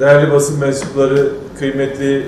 Değerli basın mensupları, kıymetli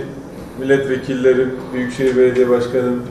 milletvekillerim, Büyükşehir Belediye Başkanım,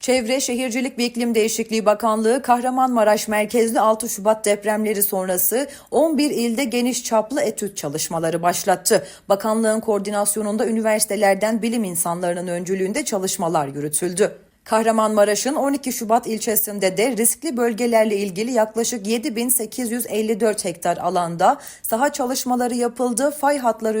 Çevre, Şehircilik ve İklim Değişikliği Bakanlığı Kahramanmaraş merkezli 6 Şubat depremleri sonrası 11 ilde geniş çaplı etüt çalışmaları başlattı. Bakanlığın koordinasyonunda üniversitelerden bilim insanlarının öncülüğünde çalışmalar yürütüldü. Kahramanmaraş'ın 12 Şubat ilçesinde de riskli bölgelerle ilgili yaklaşık 7854 hektar alanda saha çalışmaları yapıldı. Fay hatları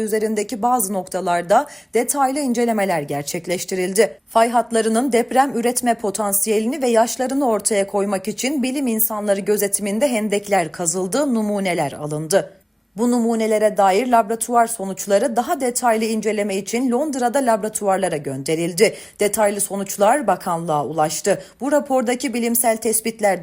üzerindeki bazı noktalarda detaylı incelemeler gerçekleştirildi. Fay hatlarının deprem üretme potansiyelini ve yaşlarını ortaya koymak için bilim insanları gözetiminde hendekler kazıldı, numuneler alındı. Bu numunelere dair laboratuvar sonuçları daha detaylı inceleme için Londra'da laboratuvarlara gönderildi. Detaylı sonuçlar bakanlığa ulaştı. Bu rapordaki bilimsel tespitler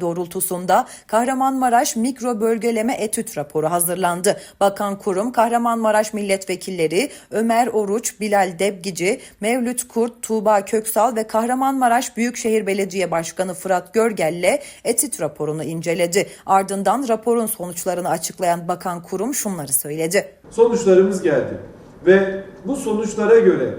doğrultusunda Kahramanmaraş Mikro Bölgeleme Etüt raporu hazırlandı. Bakan kurum Kahramanmaraş milletvekilleri Ömer Oruç, Bilal Debgici, Mevlüt Kurt, Tuğba Köksal ve Kahramanmaraş Büyükşehir Belediye Başkanı Fırat Görgel'le etüt raporunu inceledi. Ardından raporun sonuçlarını açıklayan bakan kurum şunları söyledi. sonuçlarımız geldi. Ve bu sonuçlara göre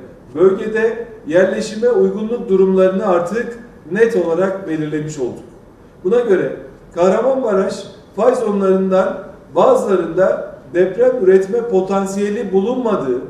bölgede yerleşime uygunluk durumlarını artık net olarak belirlemiş olduk. Buna göre Kahramanmaraş fay zonlarından bazılarında deprem üretme potansiyeli bulunmadığı,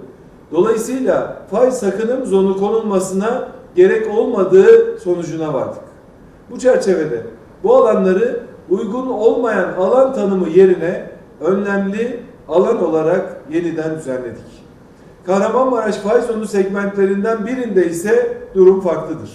dolayısıyla fay sakınım zonu konulmasına gerek olmadığı sonucuna vardık. Bu çerçevede bu alanları uygun olmayan alan tanımı yerine önlemli alan olarak yeniden düzenledik. Kahramanmaraş fay zonu segmentlerinden birinde ise durum farklıdır.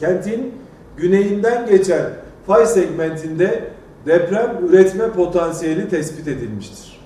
Kentin güneyinden geçen fay segmentinde deprem üretme potansiyeli tespit edilmiştir.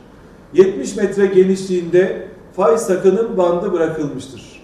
70 metre genişliğinde fay sakınım bandı bırakılmıştır.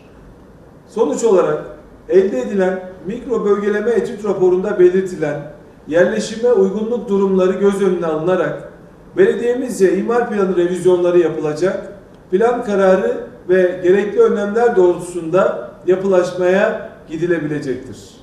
Sonuç olarak elde edilen mikro bölgeleme etüt raporunda belirtilen yerleşime uygunluk durumları göz önüne alınarak belediyemizce imar planı revizyonları yapılacak, plan kararı ve gerekli önlemler doğrultusunda yapılaşmaya gidilebilecektir.